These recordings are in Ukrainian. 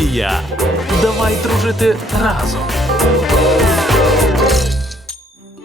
Голландія. Давай дружити разом.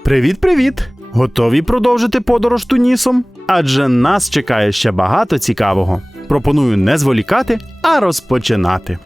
Привіт, привіт! Готові продовжити подорож Тунісом? Адже нас чекає ще багато цікавого. Пропоную не зволікати, а розпочинати.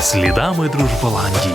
Слідами Дружболандії.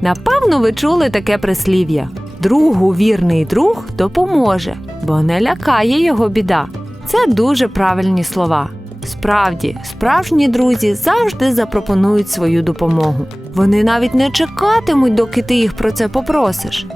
Напевно, ви чули таке прислів'я: другу вірний друг допоможе, бо не лякає його біда. Це дуже правильні слова. Справді, справжні друзі завжди запропонують свою допомогу. Вони навіть не чекатимуть, доки ти їх про це попросиш.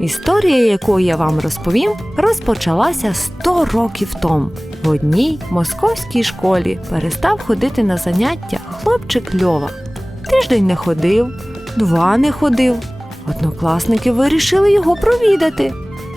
Історія, яку я вам розповім, розпочалася 100 років тому. В одній московській школі перестав ходити на заняття хлопчик Льова. Тиждень не ходив, два не ходив. Однокласники вирішили його провідати.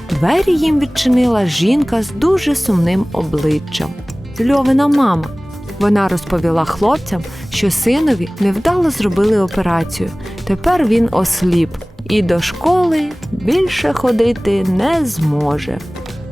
Двері їм відчинила жінка з дуже сумним обличчям. Льовина мама. Вона розповіла хлопцям, що синові невдало зробили операцію. Тепер він осліп і до школи більше ходити не зможе.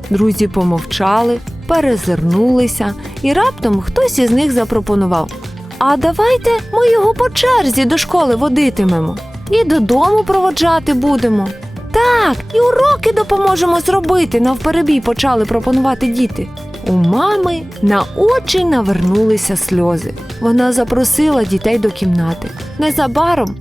Друзі помовчали, перезирнулися, і раптом хтось із них запропонував: А давайте ми його по черзі до школи водитимемо і додому проводжати будемо. Так, і уроки допоможемо зробити, навперебій почали пропонувати діти. У мами на очі навернулися сльози. Вона запросила дітей до кімнати. Незабаром,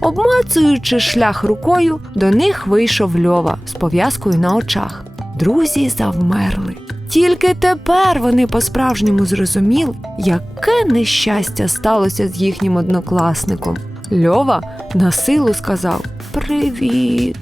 обмацуючи шлях рукою, до них вийшов Льова з пов'язкою на очах. Друзі завмерли. Тільки тепер вони по-справжньому зрозуміли, яке нещастя сталося з їхнім однокласником. Льова на силу сказав Привіт.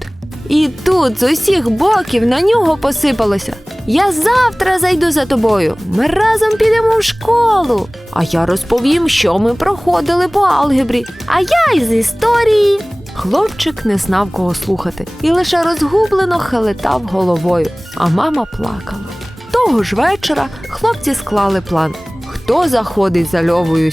І тут з усіх боків на нього посипалося. Я завтра зайду за тобою. Ми разом підемо в школу. А я розповім, що ми проходили по алгебрі, а я із історії. Хлопчик не знав кого слухати і лише розгублено хилетав головою, а мама плакала. Того ж вечора хлопці склали план: хто заходить за льовою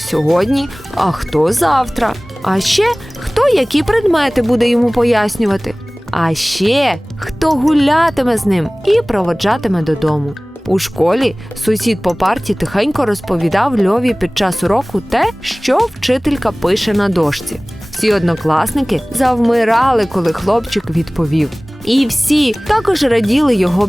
сьогодні, а хто завтра. А ще хто які предмети буде йому пояснювати. А ще хто гулятиме з ним і проводжатиме додому. У школі сусід по парті тихенько розповідав Льові під час уроку те, що вчителька пише на дошці. Всі однокласники завмирали, коли хлопчик відповів. І всі також раділи його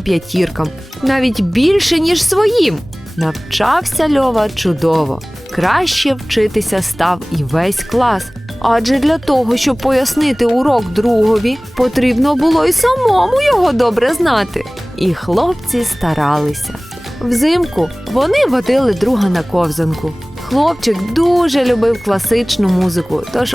п'ятіркам, навіть більше, ніж своїм. Навчався Льова чудово. Краще вчитися став і весь клас. Адже для того, щоб пояснити урок другові, потрібно було й самому його добре знати. І хлопці старалися. Взимку вони водили друга на ковзанку. Хлопчик дуже любив класичну музику, тож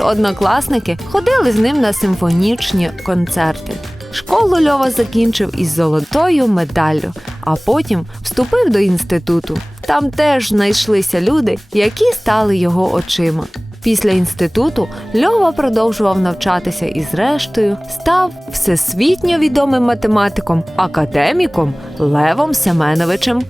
однокласники ходили з ним на симфонічні концерти. Школу Льова закінчив із золотою медаллю, а потім вступив до інституту. Там теж знайшлися люди, які стали його очима. Після інституту Льова продовжував навчатися і, зрештою, став всесвітньо відомим математиком, академіком Левом Семеновичем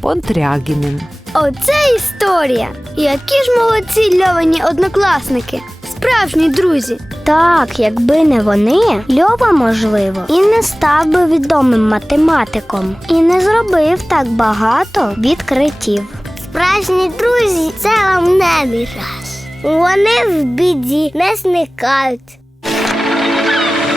Понтрягіним. Оце історія! Які ж молодці льовані однокласники, справжні друзі. Так, якби не вони, Льова, можливо, і не став би відомим математиком, і не зробив так багато відкриттів. Справжні друзі це вам не міраж. Вони в біді не зникають.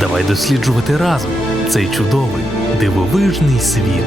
Давай досліджувати разом цей чудовий дивовижний світ.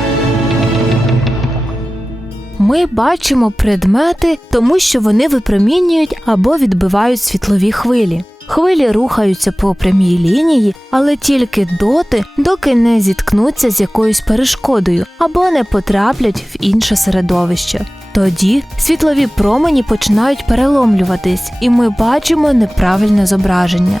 Ми бачимо предмети, тому що вони випромінюють або відбивають світлові хвилі. Хвилі рухаються по прямій лінії, але тільки доти, доки не зіткнуться з якоюсь перешкодою або не потраплять в інше середовище. Тоді світлові промені починають переломлюватись, і ми бачимо неправильне зображення.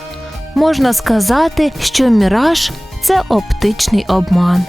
Можна сказати, що міраж це оптичний обман,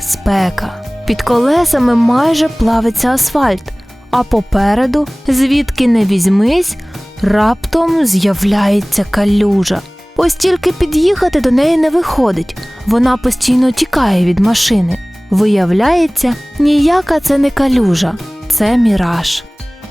спека. Під колесами майже плавиться асфальт, а попереду, звідки не візьмись, раптом з'являється калюжа. Ось тільки під'їхати до неї не виходить, вона постійно тікає від машини. Виявляється, ніяка це не калюжа, це міраж.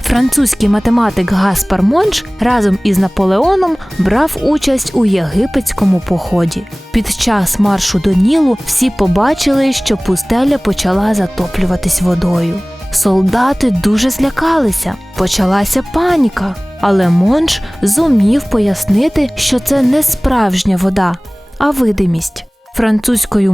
Французький математик Гаспар Монш разом із Наполеоном брав участь у єгипетському поході. Під час маршу до Нілу всі побачили, що пустеля почала затоплюватись водою. Солдати дуже злякалися, почалася паніка, але Монш зумів пояснити, що це не справжня вода, а видимість. Французькою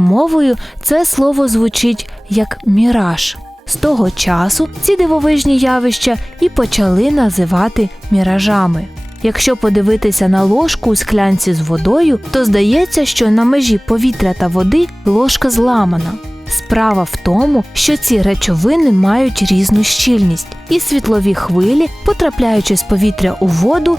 мовою це слово звучить як міраж. З того часу ці дивовижні явища і почали називати міражами. Якщо подивитися на ложку у склянці з водою, то здається, що на межі повітря та води ложка зламана. Справа в тому, що ці речовини мають різну щільність, і світлові хвилі, потрапляючи з повітря у воду,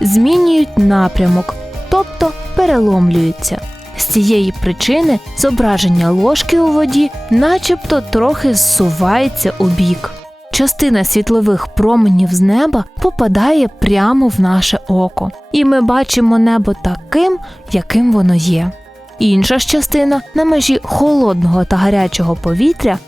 змінюють напрямок, тобто переломлюються. З цієї причини зображення ложки у воді начебто трохи зсувається у бік. Частина світлових променів з неба попадає прямо в наше око, і ми бачимо небо таким, яким воно є. Інша ж частина на межі холодного та гарячого повітря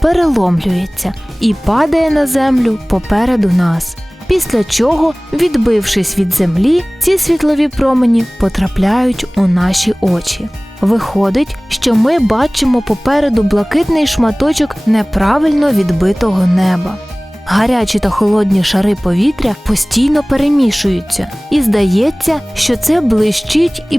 переломлюється і падає на землю попереду нас. Після чого, відбившись від землі, ці світлові промені потрапляють у наші очі. Виходить, що ми бачимо попереду блакитний шматочок неправильно відбитого неба. Гарячі та холодні шари повітря постійно перемішуються, і здається, що це блищить і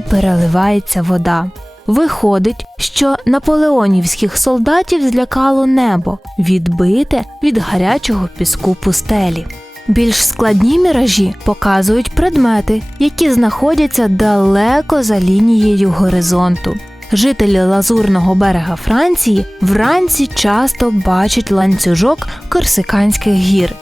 переливається вода. Виходить, що наполеонівських солдатів злякало небо, відбите від гарячого піску пустелі. Більш складні міражі показують предмети, які знаходяться далеко за лінією горизонту. Жителі лазурного берега Франції вранці часто бачать ланцюжок Корсиканських гір,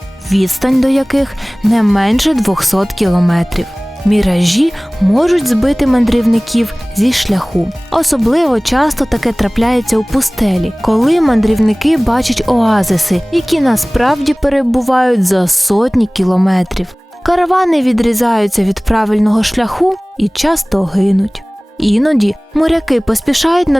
відстань до яких не менше 200 кілометрів. Міражі можуть збити мандрівників зі шляху. Особливо часто таке трапляється у пустелі, коли мандрівники бачать оазиси, які насправді перебувають за сотні кілометрів. Каравани відрізаються від правильного шляху і часто гинуть. Іноді моряки поспішають на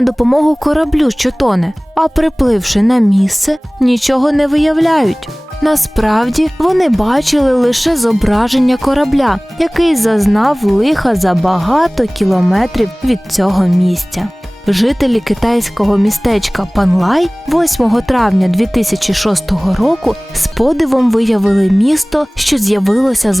допомогу кораблю, що тоне, а припливши на місце, нічого не виявляють. Насправді вони бачили лише зображення корабля, який зазнав лиха за багато кілометрів від цього місця. Жителі китайського містечка Панлай 8 травня 2006 року з подивом виявили місто, що з'явилося з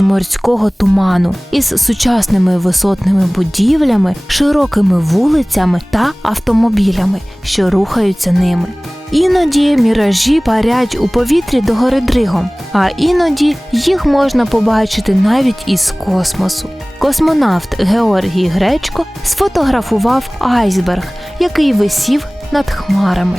морського туману, із сучасними висотними будівлями, широкими вулицями та автомобілями, що рухаються ними. Іноді міражі парять у повітрі догори дригом, а іноді їх можна побачити навіть із космосу. Космонавт Георгій Гречко сфотографував айсберг, який висів над хмарами.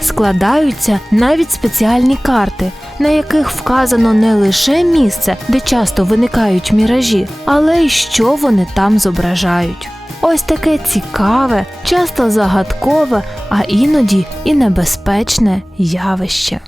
Складаються навіть спеціальні карти, на яких вказано не лише місце, де часто виникають міражі, але й що вони там зображають. Ось таке цікаве, часто загадкове, а іноді і небезпечне явище.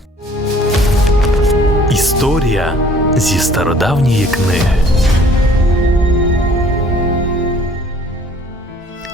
Історія зі стародавньої книги.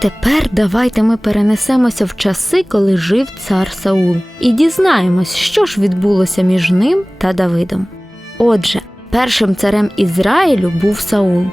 Тепер давайте ми перенесемося в часи, коли жив цар Саул, і дізнаємось, що ж відбулося між ним та Давидом. Отже, першим царем Ізраїлю був Саул.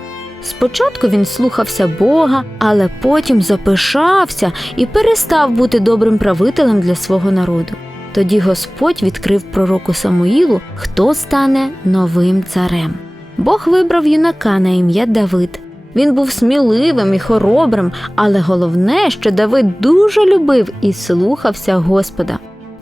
Спочатку він слухався Бога, але потім запишався і перестав бути добрим правителем для свого народу. Тоді Господь відкрив пророку Самуїлу, хто стане новим царем. Бог вибрав юнака на ім'я Давид. Він був сміливим і хоробрим, але головне, що Давид дуже любив і слухався Господа.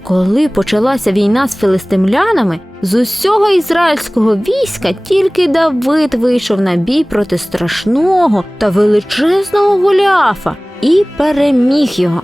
Коли почалася війна з филистимлянами, з усього ізраїльського війська тільки Давид вийшов на бій проти страшного та величезного Голіафа і переміг його.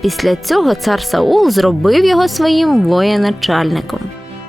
Після цього цар Саул зробив його своїм воєначальником.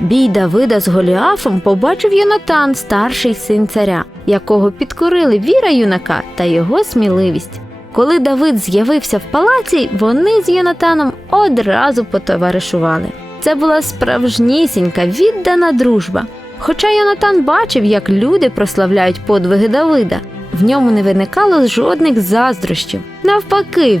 Бій Давида з Голіафом побачив Йонатан, старший син царя, якого підкорили віра юнака та його сміливість. Коли Давид з'явився в палаці, вони з Йонатаном одразу потоваришували. Це була справжнісінька віддана дружба. Хоча Йонатан бачив, як люди прославляють подвиги Давида, в ньому не виникало жодних заздрощів. Навпаки,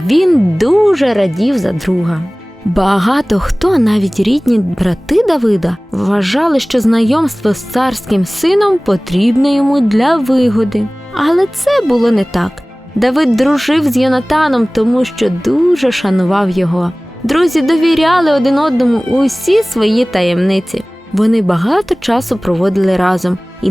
він дуже радів за друга. Багато хто, навіть рідні брати Давида, вважали, що знайомство з царським сином потрібне йому для вигоди. Але це було не так. Давид дружив з Йонатаном, тому що дуже шанував його. Друзі довіряли один одному усі свої таємниці. Вони багато часу проводили разом і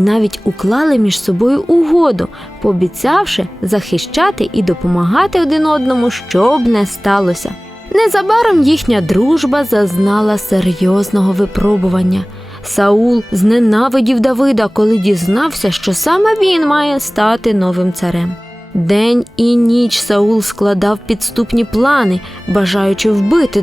навіть уклали між собою угоду, пообіцявши захищати і допомагати один одному, що б не сталося. Незабаром їхня дружба зазнала серйозного випробування. Саул зненавидів Давида, коли дізнався, що саме він має стати новим царем. День і ніч Саул складав підступні плани, бажаючи вбити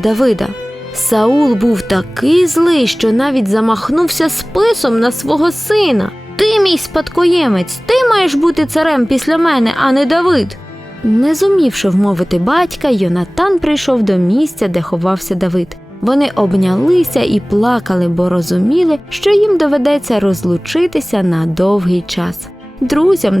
Давида. Саул був такий злий, що навіть замахнувся списом на свого сина. Ти мій спадкоємець, ти маєш бути царем після мене, а не Давид. Не зумівши вмовити батька, Йонатан прийшов до місця, де ховався Давид. Вони обнялися і плакали, бо розуміли, що їм доведеться розлучитися на довгий час. Друзям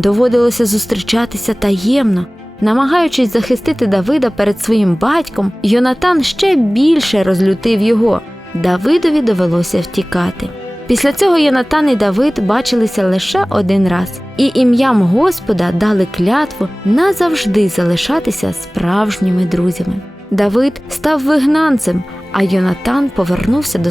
доводилося зустрічатися таємно. Намагаючись захистити Давида перед своїм батьком, Йонатан ще більше розлютив його. Давидові довелося втікати. Після цього Йонатан і Давид бачилися лише один раз, і ім'ям Господа дали клятву назавжди залишатися справжніми друзями. Давид став вигнанцем, а Йонатан повернувся до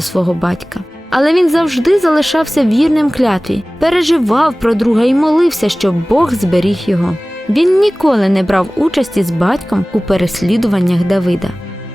свого батька. Але він завжди залишався вірним клятві, переживав про друга і молився, щоб Бог зберіг його. Він ніколи не брав участі з батьком у переслідуваннях Давида.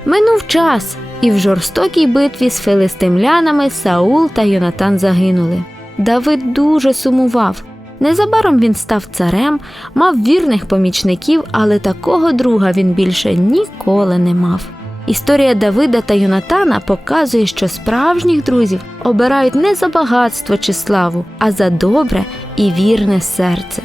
Минув час, і в жорстокій битві з филистимлянами Саул та Йонатан загинули. Давид дуже сумував. Незабаром він став царем, мав вірних помічників, але такого друга він більше ніколи не мав. Історія Давида та Йонатана показує, що справжніх друзів обирають не за багатство чи славу, а за добре і вірне серце.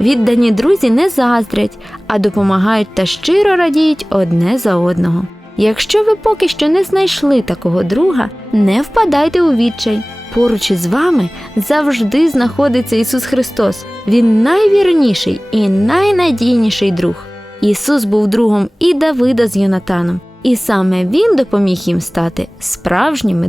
Віддані друзі не заздрять, а допомагають та щиро радіють одне за одного. Якщо ви поки що не знайшли такого друга, не впадайте у відчай. Поруч із вами завжди знаходиться Ісус Христос. Він найвірніший і найнадійніший друг. Ісус був другом і Давида з Йонатаном, і саме Він допоміг їм стати справжніми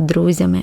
друзями.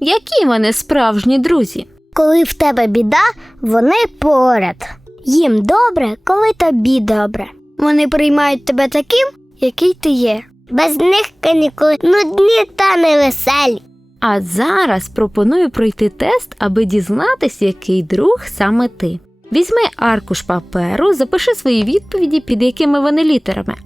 Які вони справжні друзі? Коли в тебе біда, вони поряд. Їм добре, коли тобі добре. Вони приймають тебе таким, який ти є. Без них канікули нудні та невеселі. А зараз пропоную пройти тест, аби дізнатись, який друг саме ти. Візьми аркуш паперу, запиши свої відповіді, під якими вони літерами,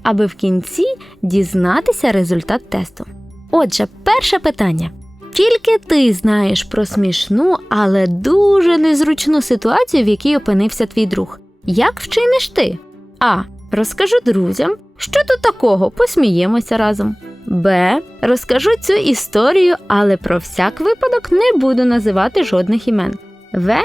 аби в кінці дізнатися результат тесту. Отже, перше питання. Тільки ти знаєш про смішну, але дуже незручну ситуацію, в якій опинився твій друг. Як вчиниш ти? А. Розкажу друзям, що тут такого, посміємося разом. Б. Розкажу цю історію, але про всяк випадок не буду називати жодних імен. В.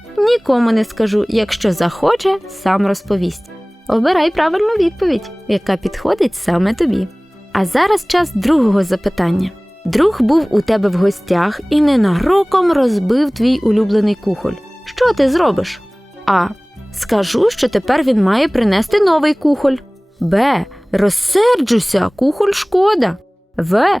Нікому не скажу, якщо захоче, сам розповість. Обирай правильну відповідь, яка підходить саме тобі. А зараз час другого запитання. Друг був у тебе в гостях і ненароком розбив твій улюблений кухоль. Що ти зробиш? А. Скажу, що тепер він має принести новий кухоль. Б. Розсерджуся, кухоль шкода. В.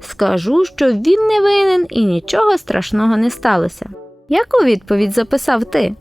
Скажу, що він не винен і нічого страшного не сталося. Яку відповідь записав ти?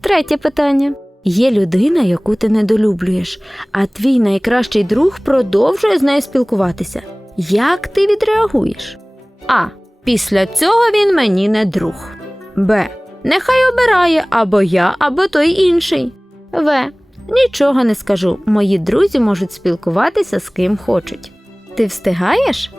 Третє питання. Є людина, яку ти недолюблюєш, а твій найкращий друг продовжує з нею спілкуватися. Як ти відреагуєш? А. Після цього він мені не друг. Б. Нехай обирає або я, або той інший. В. Нічого не скажу. Мої друзі можуть спілкуватися з ким хочуть. Ти встигаєш?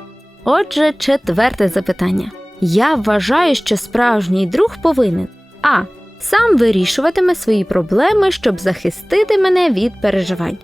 Отже, четверте запитання. Я вважаю, що справжній друг повинен А. Сам вирішуватиме свої проблеми, щоб захистити мене від переживань.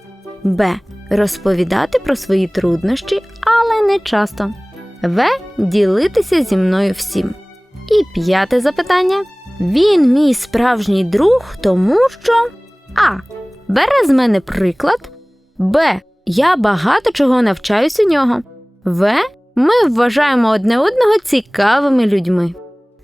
Б. Розповідати про свої труднощі, але не часто. В. Ділитися зі мною всім. І п'яте запитання. Він мій справжній друг, тому що А. Бере з мене приклад. Б. Я багато чого навчаюсь у нього. В. Ми вважаємо одне одного цікавими людьми.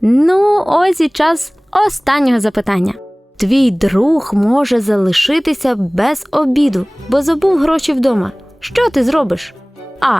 Ну, ось і час останнього запитання. Твій друг може залишитися без обіду, бо забув гроші вдома. Що ти зробиш? А.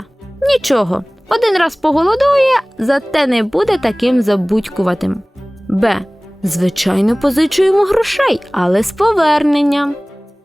Нічого. Один раз поголодує, зате не буде таким забудькуватим. Б. Звичайно, позичуємо грошей, але з поверненням.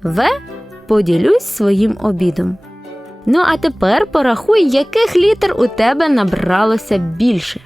В. Поділюсь своїм обідом. Ну а тепер порахуй, яких літер у тебе набралося більше.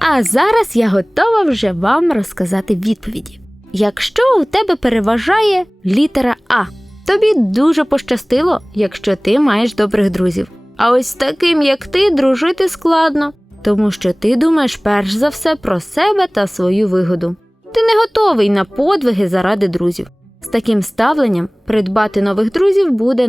А зараз я готова вже вам розказати відповіді. Якщо у тебе переважає літера А, тобі дуже пощастило, якщо ти маєш добрих друзів. А ось таким, як ти, дружити складно, тому що ти думаєш перш за все про себе та свою вигоду. Ти не готовий на подвиги заради друзів. З таким ставленням придбати нових друзів буде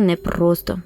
непросто.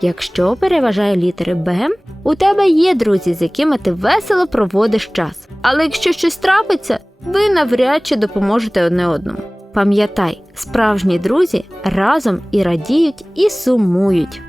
Якщо переважає літери Б, у тебе є друзі, з якими ти весело проводиш час. Але якщо щось трапиться, ви навряд чи допоможете одне одному. Пам'ятай, справжні друзі разом і радіють, і сумують.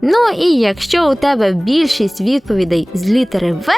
Ну і якщо у тебе більшість відповідей з літери В,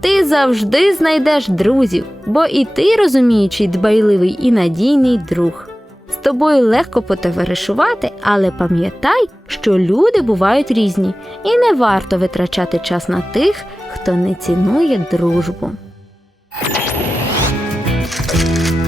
ти завжди знайдеш друзів, бо і ти розуміючий, дбайливий і надійний друг. З тобою легко потоваришувати, але пам'ятай, що люди бувають різні, і не варто витрачати час на тих, хто не цінує дружбу.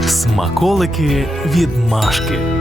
Смаколики від Машки.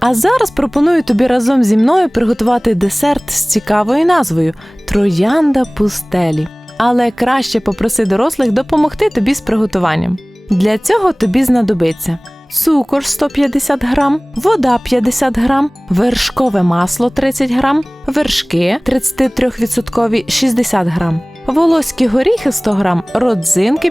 А зараз пропоную тобі разом зі мною приготувати десерт з цікавою назвою Троянда пустелі. Але краще попроси дорослих допомогти тобі з приготуванням. Для цього тобі знадобиться цукор 150 грам, вода 50 грам, вершкове масло 30 грам, вершки 33% 60 грам, волоські горіхи 100 грам, родзинки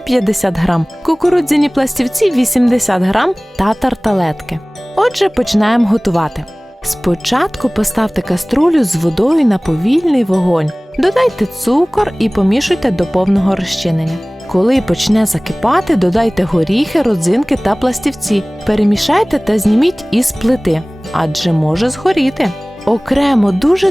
50 грам, кукурудзяні пластівці 80 грам та тарталетки. Отже, починаємо готувати. Спочатку поставте каструлю з водою на повільний вогонь, додайте цукор і помішуйте до повного розчинення. Коли почне закипати, додайте горіхи, родзинки та пластівці. Перемішайте та зніміть із плити, адже може згоріти. Окремо дуже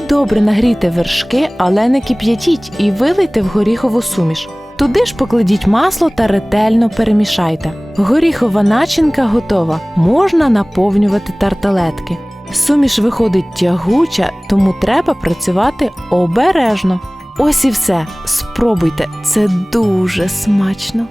добре нагрійте вершки, але не кип'ятіть і вилийте в горіхову суміш. Туди ж покладіть масло та ретельно перемішайте. Горіхова начинка готова. Можна наповнювати тарталетки. Суміш виходить тягуча, тому треба працювати обережно. Ось і все. Спробуйте, це дуже смачно.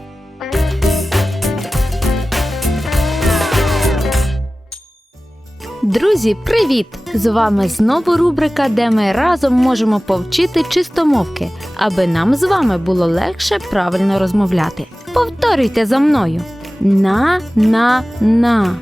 Друзі, привіт! З вами знову рубрика, де ми разом можемо повчити чистомовки, аби нам з вами було легше правильно розмовляти. Повторюйте за мною: на на на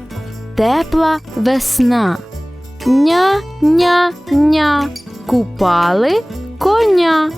тепла весна. Ня ня ня купали коня.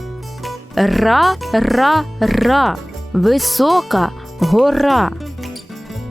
Ра ра ра висока гора.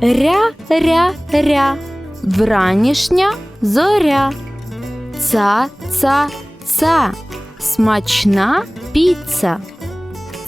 Ря ря ря вранішня зоря. Ца ца ца смачна піца.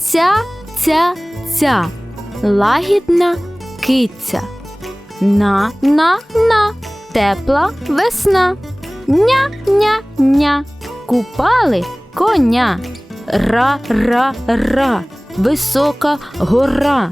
Ця ця ця лагідна киця. На на на тепла весна. Ня ня ня купали коня. Ра ра ра висока гора.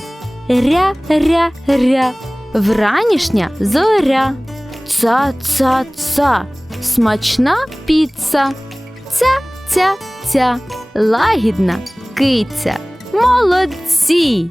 Ря ря ря вранішня зоря. Ца ца ца смачна піца. Ця ця ця лагідна киця. Молодці!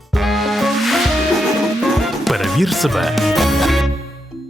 Перевір себе.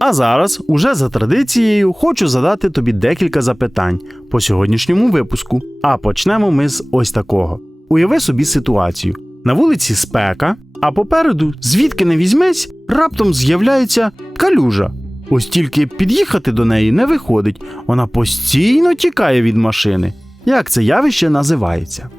А зараз, уже за традицією, хочу задати тобі декілька запитань по сьогоднішньому випуску. А почнемо ми з ось такого: уяви собі ситуацію: на вулиці спека, а попереду, звідки не візьмесь, раптом з'являється калюжа. Ось тільки під'їхати до неї не виходить, вона постійно тікає від машини. Як це явище називається?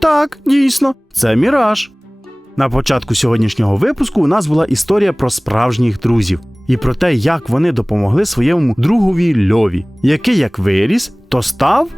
Так, дійсно, це міраж. На початку сьогоднішнього випуску у нас була історія про справжніх друзів і про те, як вони допомогли своєму другові Льові, який як виріс, то став.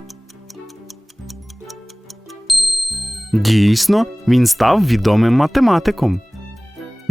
Дійсно, він став відомим математиком.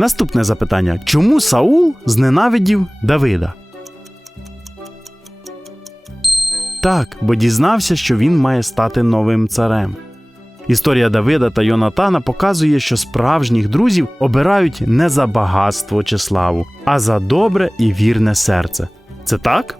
Наступне запитання: чому Саул зненавидів Давида? Так, бо дізнався, що він має стати новим царем. Історія Давида та Йонатана показує, що справжніх друзів обирають не за багатство чи славу, а за добре і вірне серце. Це так?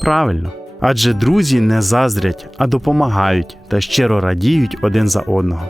Правильно. Адже друзі не заздрять, а допомагають та щиро радіють один за одного.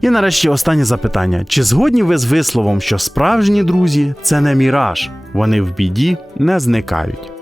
І нарешті останнє запитання: чи згодні ви з висловом, що справжні друзі це не міраж, вони в біді не зникають?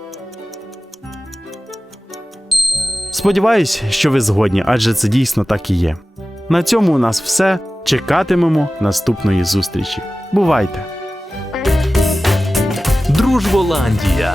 Сподіваюсь, що ви згодні, адже це дійсно так і є. На цьому у нас все. Чекатимемо наступної зустрічі. Бувайте! Дружболандія.